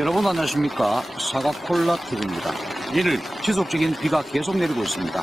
여러분 안녕하십니까? 사과콜라 TV입니다. 이를 지속적인 비가 계속 내리고 있습니다.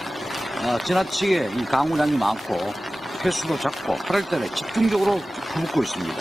아, 지나치게 이 강우량이 많고 횟수도 작고 8월달에 집중적으로 붓고 있습니다.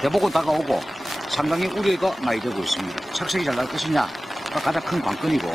대복은 다가오고 상당히 우려가 많이 되고 있습니다. 착색이 잘 날 것이냐가 가장 큰 관건이고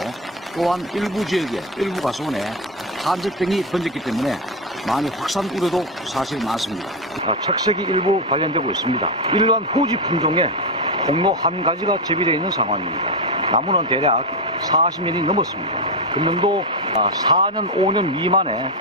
또한 일부 지역에 일부 가수원에 한절병이 번졌기 때문에 많이 확산 우려도 사실 많습니다. 아, 착색이 일부 발견되고 있습니다. 일반 호지 품종에 공로 한 가지가 재배되어 있는 상황입니다. 나무는 대략 40년이 넘었습니다. 금년도 4년, 5년 미만의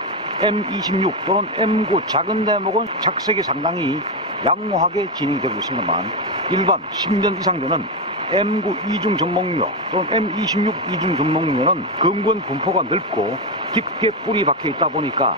M26 또는 M9 작은 대목은 착색이 상당히 양호하게 진행되고 있습니다만 일반 10년 이상 되는 M9 이중 전목류 또는 M26 이중 전목류는 근권 분포가 넓고 깊게 뿌리 박혀 있다 보니까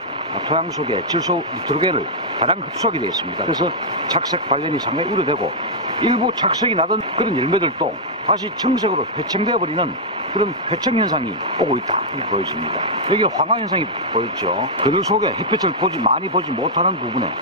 토양 속에 질소 니트로겐을 다량 흡수하게 되어 있습니다. 그래서 착색 발견이 상당히 우려되고 일부 착색이 나던 그런 열매들도 다시 청색으로 회청되어 버리는 그런 회청 현상이 오고 있다 보여집니다. 여기 황화 현상이 보였죠. 그들 속에 햇볕을 보지 많이 보지 못하는 부분에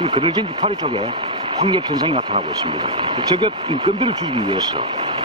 이 그늘진 이파리 쪽에 황엽 현상이 나타나고 있습니다. 저격 인건비를 줄이기 위해서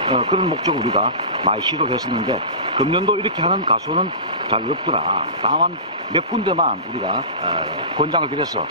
어, 그런 목적으로 우리가 많이 시도했었는데 금년도 이렇게 하는 가수는 잘 없더라. 다만 몇 군데만 우리가 어, 권장을 드려서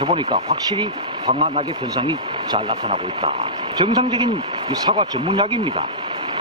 해보니까 확실히 낙엽 현상이 잘 나타나고 있다. 정상적인 이 사과 전문약입니다.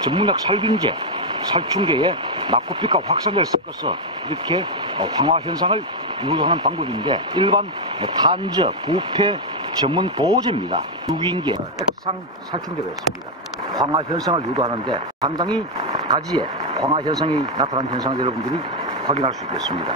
전문약 살균제, 살충제에 낙코피가 확산제를 섞어서 이렇게 어, 황화 현상을 유도하는 방법인데 일반 탄저, 부패 전문 보호제입니다. 유기인계 액상 살충제가 있습니다. 황화 현상을 유도하는데 상당히 가지에 황화 현상이 나타나는 현상을 여러분들이 확인할 수 있겠습니다.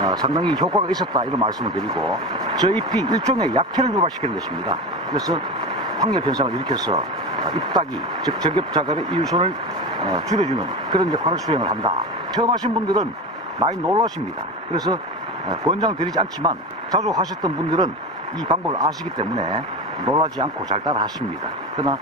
어, 상당히 효과가 있었다 이런 말씀을 드리고 저 잎이 일종의 약해를 유발시키는 것입니다. 그래서 황열 현상을 일으켜서 잎따기 즉 저겹작업의 이유손을 어, 줄여주는 그런 역할을 수행을 한다. 처음 하신 분들은 많이 놀라십니다. 그래서 어, 권장 드리지 않지만 자주 하셨던 분들은 이 방법을 아시기 때문에 놀라지 않고 잘 따라 하십니다. 그러나 어,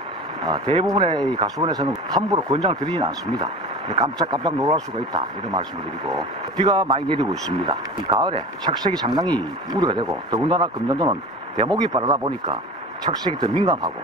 대부분의 이 가수원에서는 함부로 권장을 드리지는 않습니다. 깜짝깜짝 놀랄 수가 있다 이런 말씀을 드리고 비가 많이 내리고 있습니다. 이 가을에 착색이 상당히 우려가 되고 더군다나 금년도는 대목이 빠르다 보니까 착색이 더 민감하고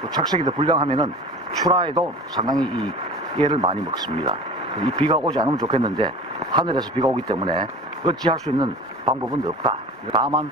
또 착색이 더 불량하면은 출하에도 상당히 이 애를 많이 먹습니다. 이 비가 오지 않으면 좋겠는데 하늘에서 비가 오기 때문에 어찌할 수 있는 방법은 없다. 다만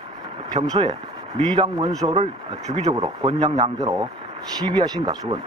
평소에 미량 원소를 주기적으로 권양량대로 시비하신 가수원,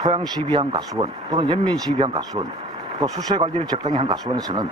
토양 시비한 가수원 또는 연민 시비한 가수원 또 수세 관리를 적당히 한 가수원에서는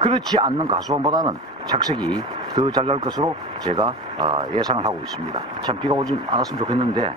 그렇지 않는 가수원보다는 착색이 더 잘 날 것으로 제가 어, 예상을 하고 있습니다. 참 비가 오지 않았으면 좋겠는데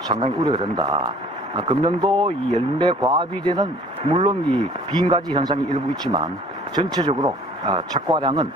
상당히 우려가 된다. 아, 금년도 이 열매 과합이 되는 물론 이 빈가지 현상이 일부 있지만 전체적으로 아, 착과량은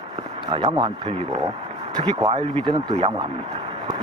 아, 양호한 편이고 특히 과일비 되는 더 양호합니다.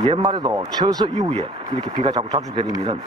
옛말에도 처서 이후에 이렇게 비가 자꾸 자주 내리면은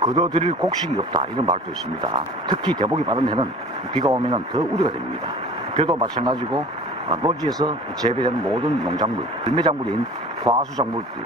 걷어들일 곡식이 없다 이런 말도 있습니다. 특히 대복이 빠른 해는 비가 오면 더 우려가 됩니다. 벼도 마찬가지고 아, 노지에서 재배되는 모든 농작물, 열매작물인 과수작물들,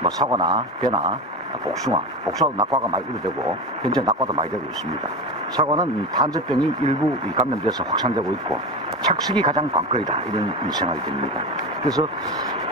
뭐 사과나 배나 복숭아, 복숭아도 낙과가 많이 우려되고 현재 낙과도 많이 되고 있습니다. 사과는 탄저병이 일부 감염돼서 확산되고 있고 착색이 가장 관건이다 이런 생각이 듭니다. 그래서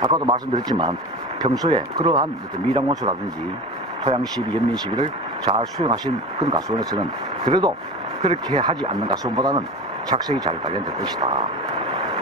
아까도 말씀드렸지만 평소에 그러한 미량원소라든지 토양 시비, 연민 시비를 잘 수행하신 그런 가수원에서는 그래도 그렇게 하지 않는 가수원보다는 착색이 잘 발견될 것이다.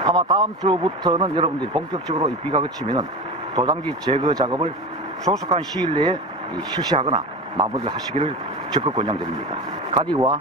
아마 다음 주부터는 여러분들이 본격적으로 이 비가 그치면은 도장지 제거 작업을 조속한 시일 내에 실시하거나 마무리를 하시기를 적극 권장드립니다. 가디와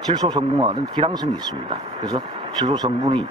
질소 성분과는 기량성이 있습니다. 그래서 질소 성분이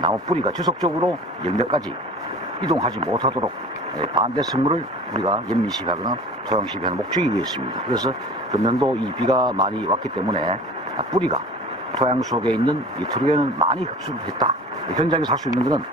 나무 뿌리가 지속적으로 열매까지 이동하지 못하도록 반대 성물을 우리가 연민시비하거나 토양시비하는 목적이 있습니다. 그래서 금년도 이 비가 많이 왔기 때문에 뿌리가 토양 속에 있는 이 트루겐을 많이 흡수를 했다. 현장에서 할 수 있는 것은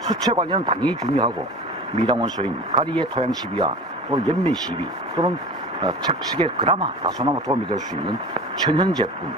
수채 관리는 당연히 중요하고 미량원소인 가리의 토양 시비와 또는 연민시비 또는 착식에 그나마 다소나마 도움이 될 수 있는 천연 제품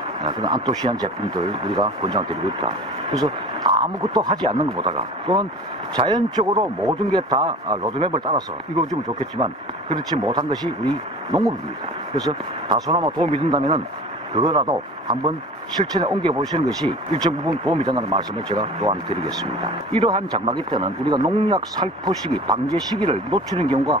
그런 안토시안 제품들 우리가 권장드리고 있다. 그래서 아무것도 하지 않는 것보다가 또는 자연적으로 모든 게 다 로드맵을 따라서 이루어지면 좋겠지만 그렇지 못한 것이 우리 농업입니다. 그래서 다소나마 도움이 된다면은 그거라도 한번 실천에 옮겨보시는 것이 일정 부분 도움이 된다는 말씀을 제가 또한 드리겠습니다. 이러한 장마기 때는 우리가 농약 살포 시기, 방제 시기를 놓치는 경우가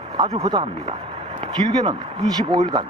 아주 허다합니다. 길게는 25일간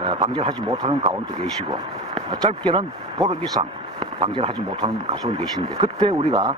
어, 방제를 하지 못하는 가원도 계시고 어, 짧게는 보름 이상 방제를 하지 못하는 가수는 계시는데 그때 우리가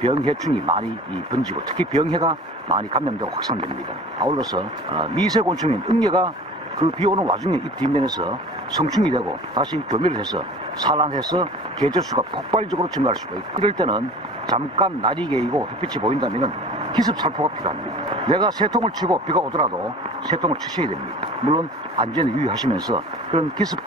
병해충이 많이 이 번지고 특히 병해가 많이 감염되고 확산됩니다. 아울러서 어, 미세곤충인 응애가 그 비 오는 와중에 이 뒷면에서 성충이 되고 다시 교미를 해서 산란해서 개체수가 폭발적으로 증가할 수가 있고 이럴 때는 잠깐 날이 개이고 햇빛이 보인다면 기습 살포가 필요합니다. 내가 새통을 치고 비가 오더라도 새통을 치셔야 됩니다. 물론 안전에 유의하시면서 그런 기습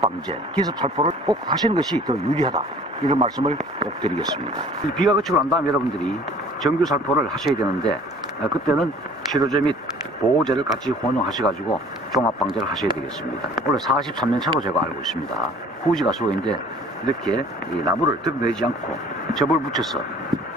방제, 기습 살포를 꼭 하시는 것이 더 유리하다. 이런 말씀을 꼭 드리겠습니다. 이 비가 그치고 난 다음에 여러분들이 정규 살포를 하셔야 되는데 어, 그때는 치료제 및 보호제를 같이 혼용하셔가지고 종합 방제를 하셔야 되겠습니다. 원래 43년 차로 제가 알고 있습니다. 후지가 소인데 이렇게 이 나무를 들내지 않고 접을 붙여서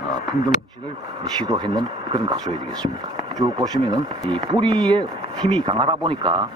어, 품종신을 시도했는 그런 가수여야 되겠습니다. 쭉 보시면은 이 뿌리의 힘이 강하다 보니까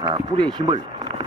아, 뿌리의 힘을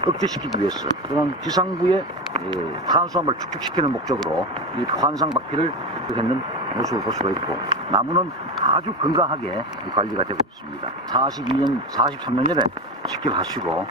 억제시키기 위해서 또는 지상부의 예, 탄수화물 축적시키는 목적으로 이렇게 환상박피를 했는 모습을 볼 수가 있고 나무는 아주 건강하게 관리가 되고 있습니다. 42년, 43년 전에 직결하시고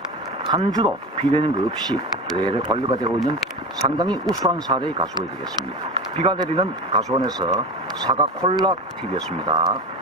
한 주도 비내는 것 없이 그대로 관리가 되고 있는 상당히 우수한 사례의 가수가 되겠습니다. 비가 내리는 가수원에서 사과 콜라 TV였습니다.